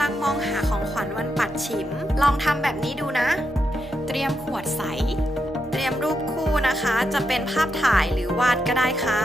ำลังมองหาของขวัญวันปัดฉิม ลองทำแบบนี้ดูนะ เตรียมขวดใส เตรียมรูปคู่นะคะ จะเป็นภาพถ่ายหรือวาดก็ได้ค่ะ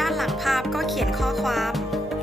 ด้านหลังภาพก็เขียนข้อความ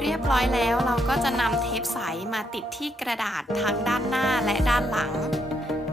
เรียบร้อยแล้วเราก็จะนำเทปใสมาติดที่กระดาษทั้งด้านหน้าและด้านหลัง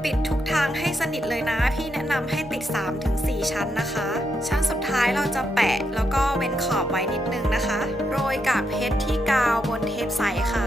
ปิดทุกทางให้สนิทเลยนะ พี่แนะนำให้ติด 3-4 ชั้นนะคะ ชั้นสุดท้ายเราจะแปะแล้วก็เว้นขอบไว้นิดนึงนะคะ โรยกากเพชรที่กาวบนเทปใสค่ะ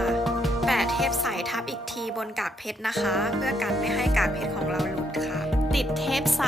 ะเทปใสทับอีกทีบนกากเพชรนะคะ เพื่อกันไม่ให้กากเพชรของเราหลุดค่ะ ติดเทปใส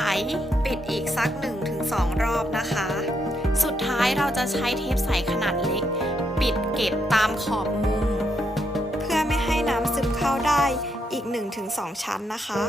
ปิดอีกสัก 1-2 รอบนะคะ สุดท้ายเราจะใช้เทปใสขนาดเล็ก ปิดเก็บตามขอบมุม เพื่อไม่ให้น้ำซึมเข้าได้อีก 1-2 ชั้นนะคะ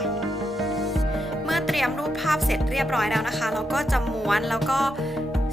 เมื่อเตรียมรูปภาพเสร็จเรียบร้อยแล้วนะคะ เราก็จะม้วนแล้วก็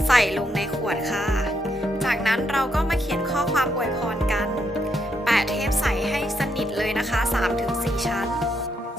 ใส่ลงในขวดค่ะ จากนั้นเราก็มาเขียนข้อความอวยพรกัน เลยนะคะ 3-4 ชั้น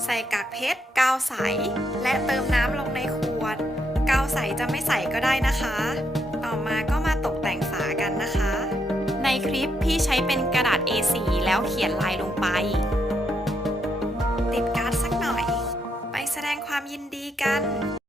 ใส่กากเพชรกาวใส และเติมน้ำลงในขวด กาวใสจะไม่ใส่ก็ได้นะคะ ต่อมาก็มาตกแต่งฝากันนะคะ ในคลิปพี่ใช้เป็นกระดาษ A4 แล้วเขียนลายลงไป ติดการ์ดสักหน่อย ไปแสดงความยินดีกัน